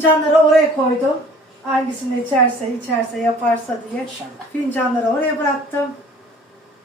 Fincanları oraya koydum. Hangisini içerse, içerse, yaparsa diye. Fincanları oraya bıraktım.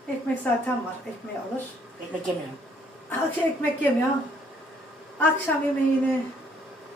Ekmek zaten var. Ekmeği alır. Ekmek yemiyorum. Akşam ekmek yemiyor. Akşam yemeğini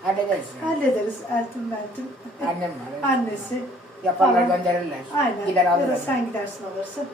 Hallederiz yani. hallederiz. Eltim meltim. Annem var. Annesi. Yaparlar falan. gönderirler. Aynen. Gider ya da sen gidersin alırsın.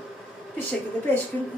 Bir şekilde beş gün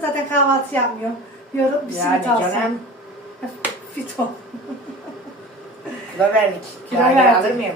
zaten kahvaltı yapmıyor. Yorum bir Yani simit alsın. canım Fito. kilo verdik. Kilo Kilo verdim. alır?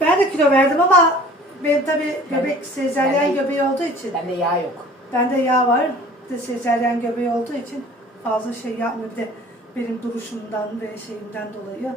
Ben de kilo verdim ama benim tabii göbek sezeryen göbeği olduğu için. Bende yağ yok. Bende yağ var. De sezeryen göbeği olduğu için fazla şey yapmıyor. Bir de benim duruşumdan ve şeyimden dolayı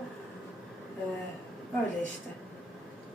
eee, öyle işte.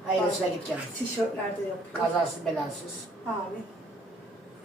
Hayırlısıyla gideceğim. Tişörtlerde yapıyor. Kazasız belasız. Amin.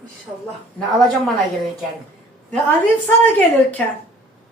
İnşallah. Ne alacağım bana gelirken? Ne alayım sana gelirken?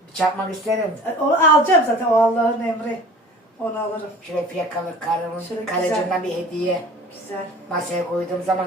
Bir çarpmak isterim. E, Onu alacağım zaten o Allah'ın emri. Onu alırım. Şöyle fiyakalı karımın Şöyle karıcığına güzel. bir hediye Güzel. masaya koyduğum zaman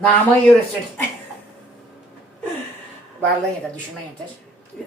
namı yürüsün. Varlığın yeter, düşünmen yeter.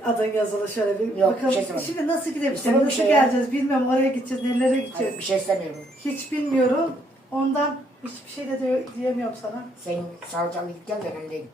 Adın yazılı şöyle bir Yok, bakalım. bir şey. Şimdi nasıl gidebiliriz? Nasıl şey ya. geleceğiz bilmiyorum. Oraya gideceğiz. Hayır, gideceğiz? bir şey istemiyorum. Hiç bilmiyorum. Ondan hiçbir şey de diye- diyemiyorum sana. Sen sağlıcaklı git gel de önemli değil.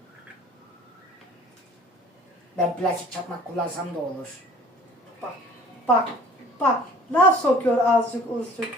Ben plastik çakmak kullansam da olur. Bak. Bak. Bak. Laf sokuyor azıcık uzcuk.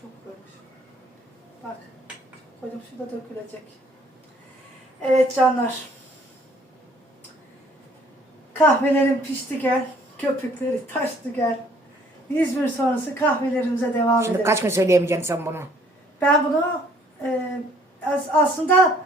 Çok koymuş. Bak. Koydum şurada dökülecek. Evet canlar. Kahvelerim pişti gel. Köpükleri taştı gel. İzmir sonrası kahvelerimize devam Şimdi edelim. kaç gün söyleyemeyeceksin sen bunu? Ben bunu e, as- aslında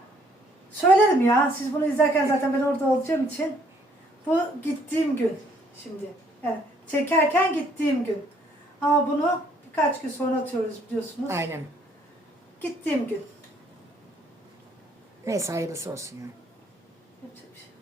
söylerim ya. Siz bunu izlerken zaten ben orada olacağım için. Bu gittiğim gün şimdi. Yani çekerken gittiğim gün. Ama bunu birkaç gün sonra atıyoruz biliyorsunuz. Aynen. Gittiğim gün. Neyse hayırlısı olsun ya. Yapacak bir şey yok.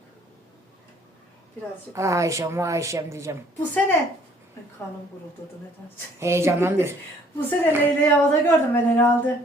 Birazcık. Ah Ayşem, vay Ayşem diyeceğim. Bu sene Ay, kanım guruldadı nedense. Heyecanlandır. Bu sene Leyla'yı havada gördüm ben herhalde.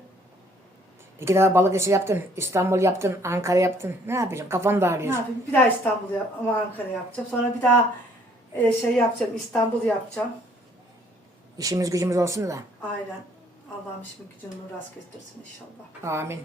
İki defa Balıkesir yaptın, İstanbul yaptın, Ankara yaptın. Ne yapacaksın? Kafan Ne dağılıyor. yapayım? Bir daha İstanbul yap ama Ankara yapacağım. Sonra bir daha e, şey yapacağım. İstanbul yapacağım. İşimiz gücümüz olsun da. Aynen. Allah'ım şimdi gücünü rast getirsin inşallah. Amin.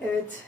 Evet.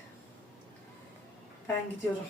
Ben gidiyorum.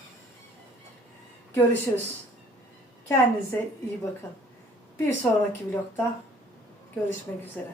Görüşürüz. Kendinize iyi bakın. Bir sonraki vlogda görüşmek üzere.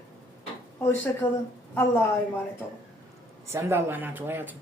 Hoşça kalın. Allah'a emanet olun. Sen de Allah'a hayatım.